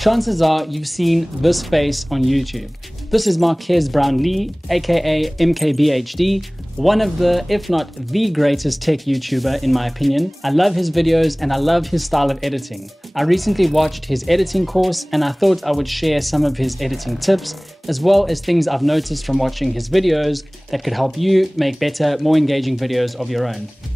Chances are you've seen this face on YouTube. This is Marques Brownlee, aka MKBHD, one of the, if not the greatest tech YouTuber in my opinion. I love his videos and I love his style of editing. I recently watched his editing course and I thought I would share some of his editing tips, as well as things I've noticed from watching his videos that could help you make better, more engaging videos of your own.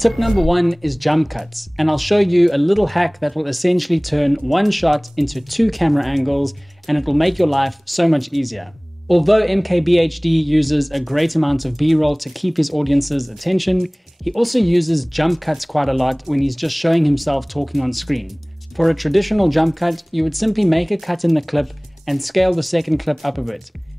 Tip number one is jump cuts, and I'll show you a little hack that will essentially turn one shot into two camera angles and it will make your life so much easier. Although MKBHD uses a great amount of B-roll to keep his audience's attention, he also uses jump cuts quite a lot when he's just showing himself talking on screen. For a traditional jump cut, you would simply make a cut in the clip and scale the second clip up a bit,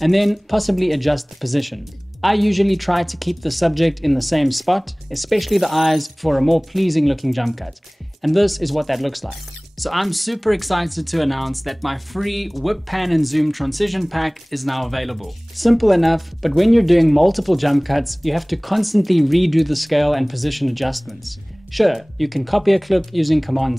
and then possibly adjust the position. I usually try to keep the subject in the same spot, especially the eyes for a more pleasing looking jump cut. And this is what that looks like. So I'm super excited to announce that my free whip pan and zoom transition pack is now available. Simple enough, but when you're doing multiple jump cuts, you have to constantly redo the scale and position adjustments. Sure, you can copy a clip using Command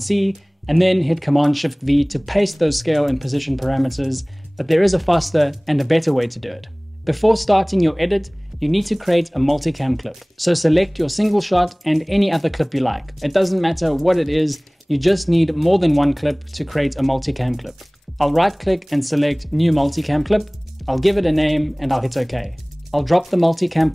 C and then hit Command Shift V to paste those scale and position parameters, but there is a faster and a better way to do it. Before starting your edit, you need to create a multicam clip. So select your single shot and any other clip you like. It doesn't matter what it is, you just need more than one clip to create a multicam clip. I'll right click and select new multicam clip. I'll give it a name and I'll hit OK. I'll drop the multicam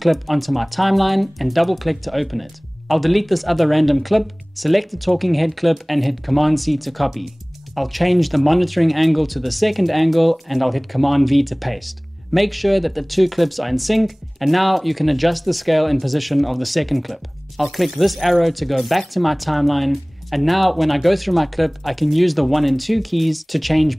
clip onto my timeline and double click to open it. I'll delete this other random clip, select the talking head clip and hit Command C to copy. I'll change the monitoring angle to the second angle and I'll hit Command V to paste. Make sure that the two clips are in sync, and now you can adjust the scale and position of the second clip. I'll click this arrow to go back to my timeline, and now when I go through my clip, I can use the 1 and 2 keys to change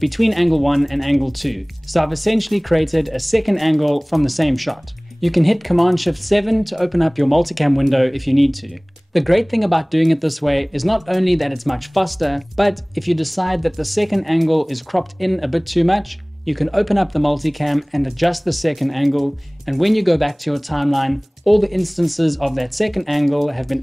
between angle 1 and angle 2. So I've essentially created a second angle from the same shot. You can hit Command Shift 7 to open up your multicam window if you need to. The great thing about doing it this way is not only that it's much faster, but if you decide that the second angle is cropped in a bit too much, you can open up the multicam and adjust the second angle. And when you go back to your timeline, all the instances of that second angle have been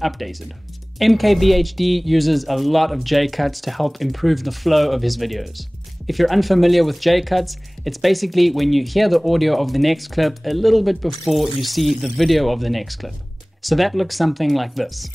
updated. MKBHD uses a lot of J-cuts to help improve the flow of his videos. If you're unfamiliar with J-cuts, it's basically when you hear the audio of the next clip a little bit before you see the video of the next clip. So that looks something like this.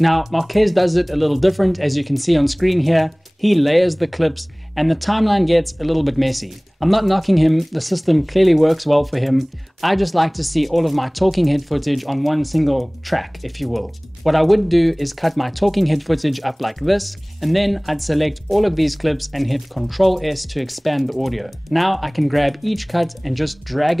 Now, Marques does it a little different, as you can see on screen here. He layers the clips and the timeline gets a little bit messy. I'm not knocking him, the system clearly works well for him. I just like to see all of my talking head footage on one single track, if you will. What I would do is cut my talking head footage up like this, and then I'd select all of these clips and hit Ctrl S to expand the audio. Now I can grab each cut and just drag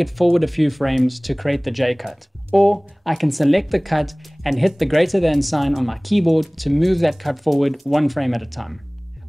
it forward a few frames to create the J cut. Or I can select the cut and hit the greater than sign on my keyboard to move that cut forward one frame at a time.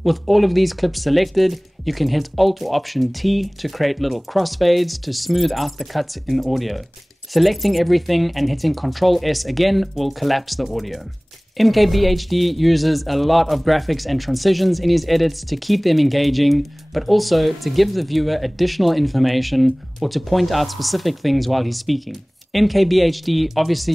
With all of these clips selected, you can hit Alt or Option T to create little crossfades to smooth out the cuts in the audio. Selecting everything and hitting Ctrl S again will collapse the audio. MKBHD uses a lot of graphics and transitions in his edits to keep them engaging, but also to give the viewer additional information or to point out specific things while he's speaking. MKBHD obviously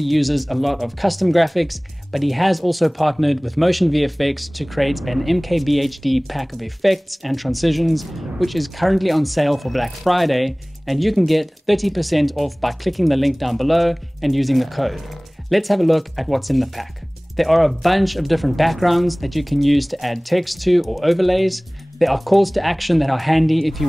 uses a lot of custom graphics, but he has also partnered with Motion VFX to create an MKBHD pack of effects and transitions, which is currently on sale for Black Friday, and you can get 30% off by clicking the link down below and using the code. Let's have a look at what's in the pack. There are a bunch of different backgrounds that you can use to add text to or overlays. There are calls to action that are handy if you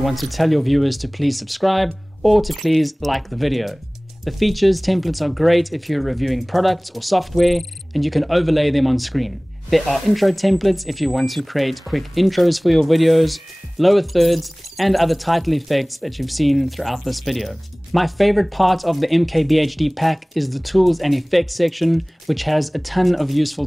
want to tell your viewers to please subscribe or to please like the video. The features templates are great if you're reviewing products or software and you can overlay them on screen. There are intro templates if you want to create quick intros for your videos, lower thirds, and other title effects that you've seen throughout this video. My favorite part of the MKBHD pack is the tools and effects section, which has a ton of useful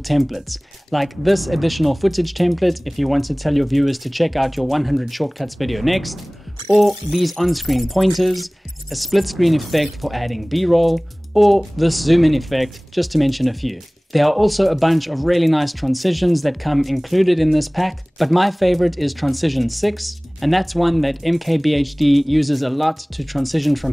templates, like this additional footage template if you want to tell your viewers to check out your 100 shortcuts video next, or these on-screen pointers, a split screen effect for adding b-roll, or this zoom in effect, just to mention a few. There are also a bunch of really nice transitions that come included in this pack, but my favorite is Transition 6, and that's one that MKBHD uses a lot to transition from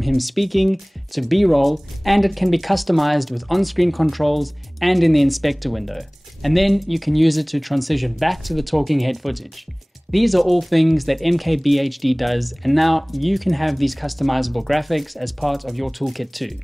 him speaking to b-roll, and it can be customized with on-screen controls and in the inspector window. And then you can use it to transition back to the talking head footage. These are all things that MKBHD does, and now you can have these customizable graphics as part of your toolkit too.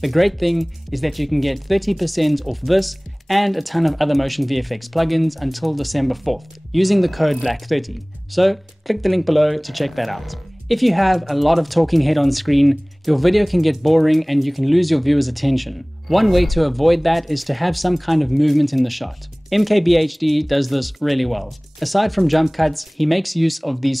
The great thing is that you can get 30% off this and a ton of other Motion VFX plugins until December 4th using the code BLACK30. So click the link below to check that out. If you have a lot of talking head on screen, your video can get boring and you can lose your viewer's attention. One way to avoid that is to have some kind of movement in the shot. MKBHD does this really well. Aside from jump cuts, he makes use of these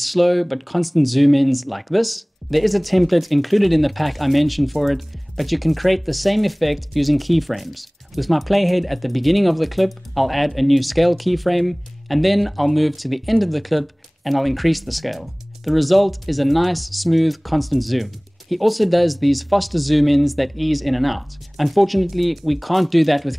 slow but constant zoom ins like this. There is a template included in the pack I mentioned for it, but you can create the same effect using keyframes. With my playhead at the beginning of the clip, I'll add a new scale keyframe, and then I'll move to the end of the clip and I'll increase the scale. The result is a nice, smooth, constant zoom. He also does these faster zoom ins that ease in and out. Unfortunately, we can't do that with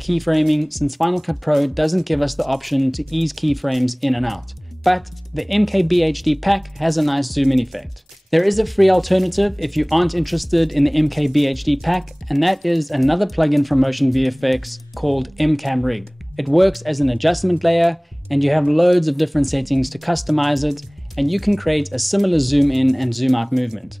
keyframing since Final Cut Pro doesn't give us the option to ease keyframes in and out. But the MKBHD pack has a nice zoom in effect. There is a free alternative if you aren't interested in the MKBHD pack, and that is another plugin from Motion VFX called MCam Rig. It works as an adjustment layer, and you have loads of different settings to customize it, and you can create a similar zoom in and zoom out movement.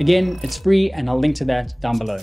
Again, it's free, and I'll link to that down below.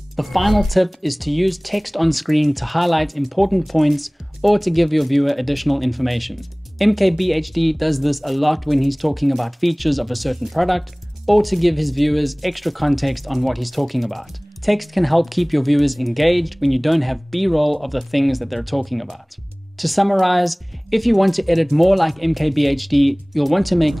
The final tip is to use text on screen to highlight important points or to give your viewer additional information. MKBHD does this a lot when he's talking about features of a certain product or to give his viewers extra context on what he's talking about. Text can help keep your viewers engaged when you don't have b-roll of the things that they're talking about. To summarize, if you want to edit more like MKBHD, you'll want to make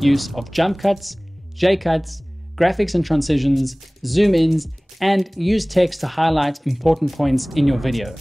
use of jump cuts, J-cuts, graphics and transitions, zoom ins, and use text to highlight important points in your video.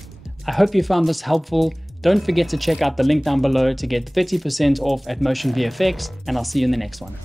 I hope you found this helpful. Don't forget to check out the link down below to get 30% off at Motion VFX, and I'll see you in the next one.